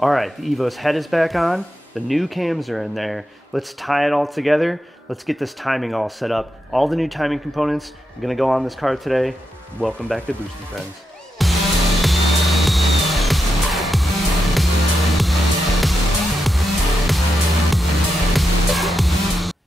All right, the Evo's head is back on. The new cams are in there. Let's tie it all together. Let's get this timing all set up. All the new timing components are gonna go on this car today. Welcome back to Boost N' Friends.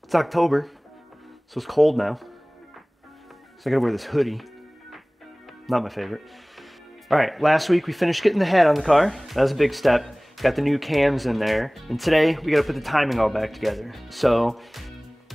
It's October, so it's cold now. So I gotta wear this hoodie. Not my favorite. All right, last week we finished getting the head on the car. That was a big step. Got the new cams in there. And today we gotta put the timing all back together. So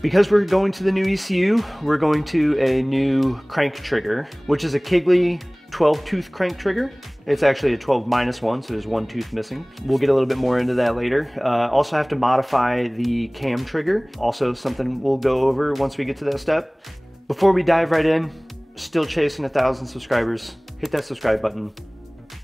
because we're going to the new ECU, we're going to a new crank trigger, which is a Kiggly 12 tooth crank trigger. It's actually a 12 minus one, so there's one tooth missing. We'll get a little bit more into that later. Uh, also have to modify the cam trigger. Also something we'll go over once we get to that step. Before we dive right in, still chasing a thousand subscribers. Hit that subscribe button.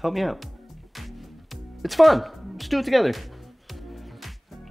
Help me out. It's fun. Let's do it together.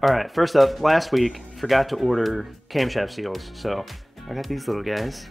All right, first up, last week, forgot to order camshaft seals. So I got these little guys.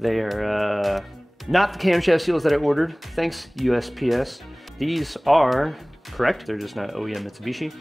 They are uh, not the camshaft seals that I ordered. Thanks, USPS. These are correct. They're just not OEM Mitsubishi.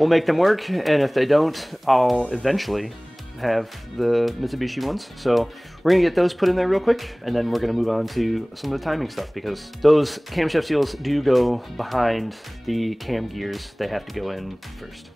We'll make them work, and if they don't, I'll eventually have the Mitsubishi ones. So we're gonna get those put in there real quick, and then we're gonna move on to some of the timing stuff because those camshaft seals do go behind the cam gears. They have to go in first.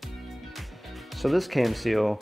So this cam seal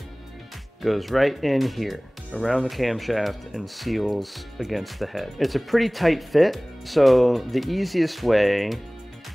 goes right in here around the camshaft and seals against the head. It's a pretty tight fit, so the easiest way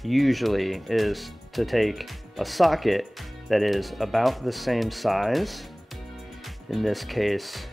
usually is to take a socket that is about the same size, in this case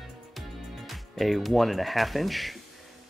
a one and a half inch,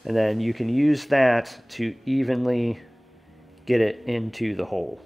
and then you can use that to evenly get it into the hole.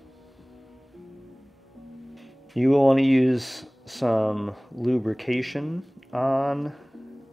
You will want to use some lubrication on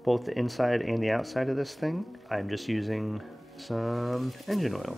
both the inside and the outside of this thing. I'm just using some engine oil.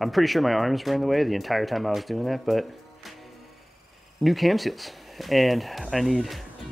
I'm pretty sure my arms were in the way the entire time I was doing that, but new cam seals and I need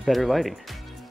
better lighting.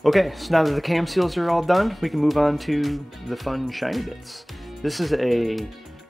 Okay, so now that the cam seals are all done, we can move on to the fun shiny bits. This is a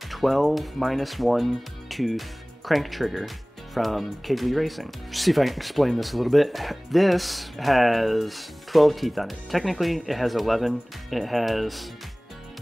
12 minus one tooth crank trigger from Kiggly Racing. See if I can explain this a little bit. This has 12 teeth on it. Technically, it has 11. It has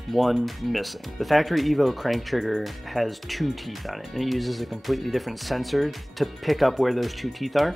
one missing. The factory Evo crank trigger has two teeth on it and it uses a completely different sensor to pick up where those two teeth are.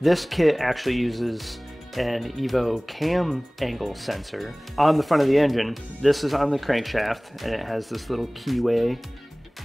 This kit actually uses an Evo cam angle sensor on the front of the engine. This is on the crankshaft and it has this little keyway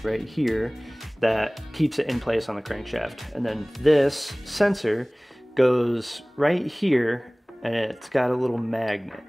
right here that keeps it in place on the crankshaft. And then this sensor goes right here and it's got a little magnet.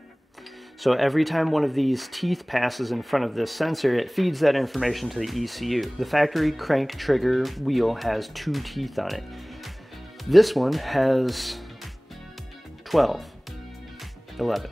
So every time one of these teeth passes in front of this sensor, it feeds that information to the ECU. The factory crank trigger wheel has two teeth on it. This one has 12, 11.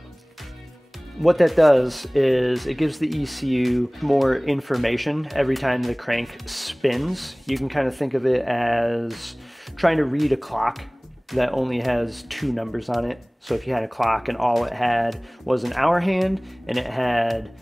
What that does is it gives the ECU more information every time the crank spins. You can kind of think of it as trying to read a clock that only has two numbers on it. So if you had a clock and all it had was an hour hand and it had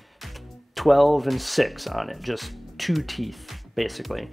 12 and 6 on it, just two teeth basically.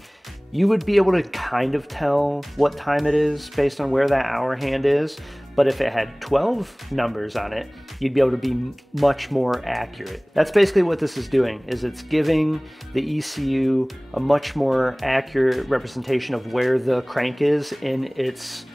You would be able to kind of tell what time it is based on where that hour hand is, but if it had 12 numbers on it, you'd be able to be much more accurate. That's basically what this is doing, is it's giving the ECU a much more accurate representation of where the crank is in its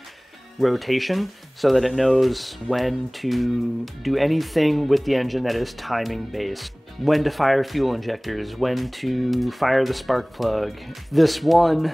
rotation so that it knows when to do anything with the engine that is timing based. When to fire fuel injectors, when to fire the spark plug. This one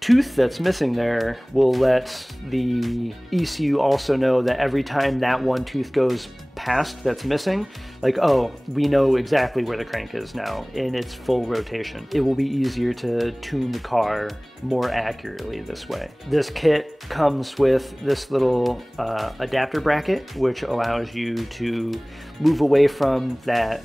tooth that's missing there will let the ECU also know that every time that one tooth goes past that's missing, like, oh, we know exactly where the crank is now in its full rotation. It will be easier to tune the car more accurately this way. This kit comes with this little uh, adapter bracket, which allows you to move away from that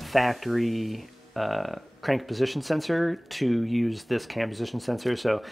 factory uh, crank position sensor to use this cam position sensor. So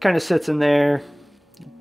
kind of sits in there,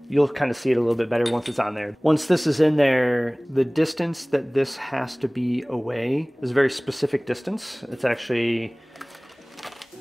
you'll kind of see it a little bit better once it's on there. Once this is in there, the distance that this has to be away is a very specific distance. It's actually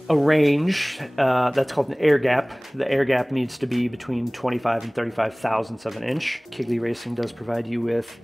a range uh, that's called an air gap. The air gap needs to be between 25 and 35 thousandths of an inch. Kiggly Racing does provide you with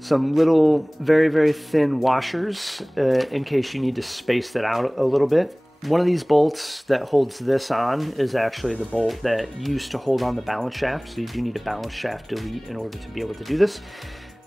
some little very, very thin washers uh, in case you need to space that out a little bit. One of these bolts that holds this on is actually the bolt that used to hold on the balance shaft. So you do need a balance shaft delete in order to be able to do this.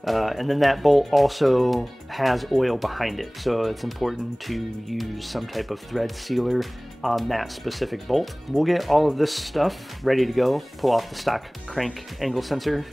Uh, and then that bolt also has oil behind it. So it's important to use some type of thread sealer on that specific bolt. We'll get all of this stuff ready to go, pull off the stock crank angle sensor,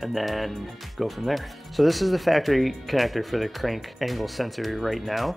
and then go from there. So this is the factory connector for the crank angle sensor right now.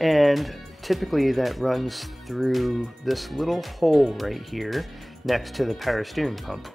And typically that runs through this little hole right here next to the power steering pump.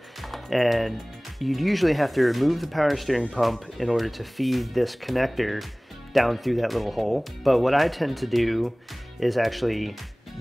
And you'd usually have to remove the power steering pump in order to feed this connector down through that little hole. But what I tend to do is actually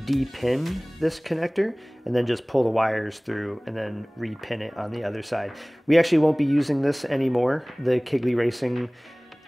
de-pin this connector and then just pull the wires through and then repin it on the other side. We actually won't be using this anymore. The Kiggly Racing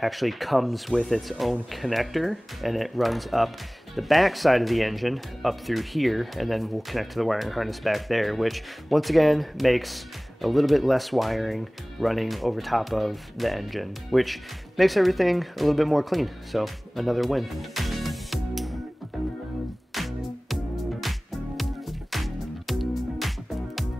actually comes with its own connector and it runs up the back side of the engine up through here and then we'll connect to the wiring harness back there which once again makes a little bit less wiring running over top of the engine which makes everything a little bit more clean so another win.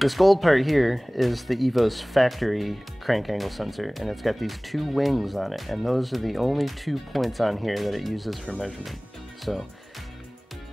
This gold part here is the Evos factory crank angle sensor and it's got these two wings on it and those are the only two points on here that it uses for measurement. So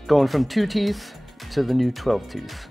going from two teeth to the new 12 teeth.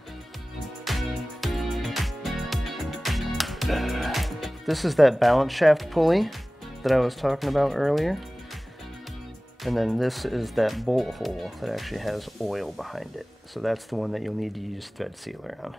This is that balance shaft pulley that I was talking about earlier. And then this is that bolt hole that actually has oil behind it. So that's the one that you'll need to use thread sealer on.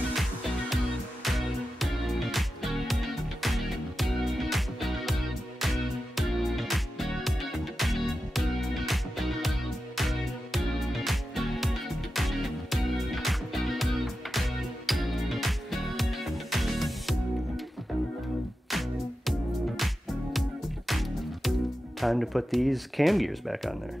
Time to put these cam gears back on there.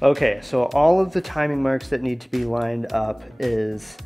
Okay, so all of the timing marks that need to be lined up is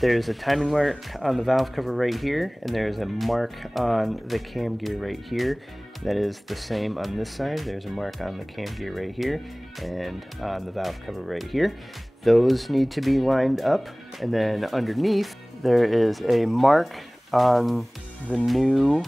there's a timing mark on the valve cover right here, and there's a mark on the cam gear right here. That is the same on this side. There's a mark on the cam gear right here and on the valve cover right here. Those need to be lined up. And then underneath, there is a mark on the new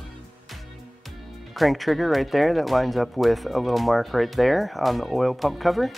crank trigger right there that lines up with a little mark right there on the oil pump cover.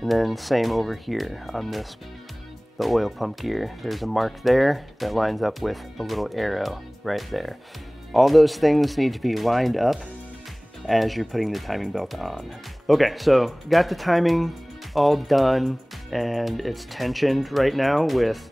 And then same over here on this, the oil pump gear. There's a mark there that lines up with a little arrow right there. All those things need to be lined up as you're putting the timing belt on. Okay, so got the timing all done and it's tensioned right now with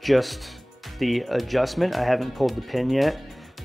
just the adjustment. I haven't pulled the pin yet.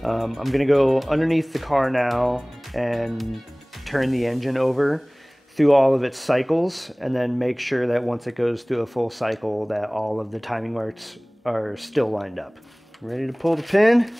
Um, I'm gonna go underneath the car now and turn the engine over through all of its cycles and then make sure that once it goes through a full cycle that all of the timing marks are still lined up. Ready to pull the pin?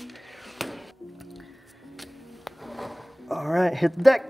All right, hit the deck.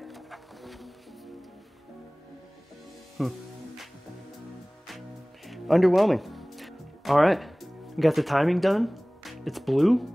Hmm. Underwhelming. All right, Got the timing done. It's blue.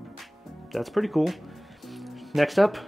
That's pretty cool. Next up,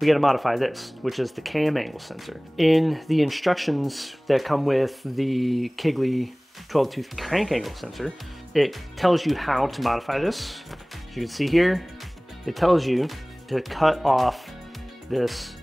we got to modify this, which is the cam angle sensor. In the instructions that come with the Kiggly 12 tooth crank angle sensor, it tells you how to modify this. As you can see here, it tells you to cut off this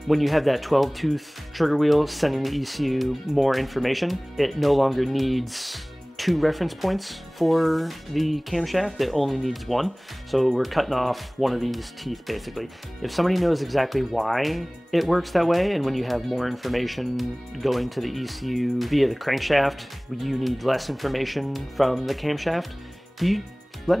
when you have that 12 tooth trigger wheel sending the ECU more information, it no longer needs two reference points for the camshaft. It only needs one. So we're cutting off one of these teeth basically. If somebody knows exactly why it works that way, and when you have more information going to the ECU via the crankshaft, you need less information from the camshaft, you let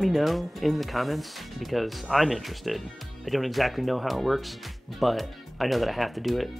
me know in the comments because I'm interested. I don't exactly know how it works, but I know that I have to do it.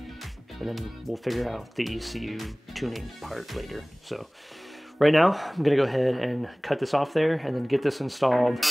And then we'll figure out the ECU tuning part later. So Right now, I'm gonna go ahead and cut this off there and then get this installed.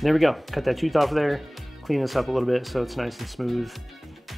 There we go, cut that tooth off there, clean this up a little bit so it's nice and smooth,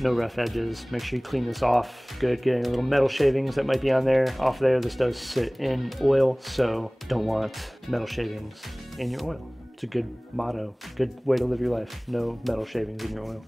no rough edges. Make sure you clean this off good, getting a little metal shavings that might be on there off there. This does sit in oil, so don't want metal shavings in your oil. It's a good motto, good way to live your life. No metal shavings in your oil.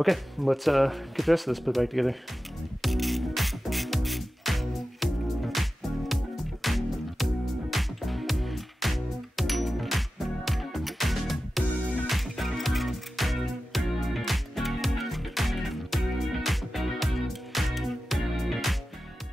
Okay, let's uh, get the rest of this put back together.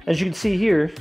As you can see here,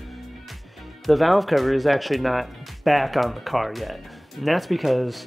the valve cover is actually not back on the car yet. And that's because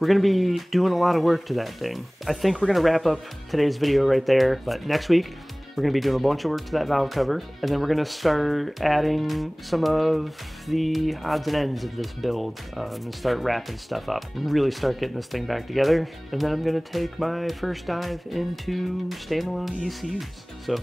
we're gonna be doing a lot of work to that thing. I think we're gonna wrap up today's video right there, but next week, we're gonna be doing a bunch of work to that valve cover, and then we're gonna start adding some of the odds and ends of this build um, and start wrapping stuff up and really start getting this thing back together. And then I'm gonna take my first dive into standalone ECUs. So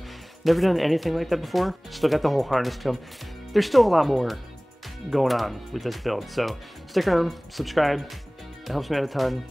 never done anything like that before. Still got the whole harness to them. There's still a lot more going on with this build. So stick around, subscribe. It helps me out a ton.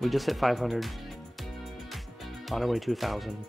We just hit 500. On our way to a 1,000.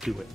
Do it.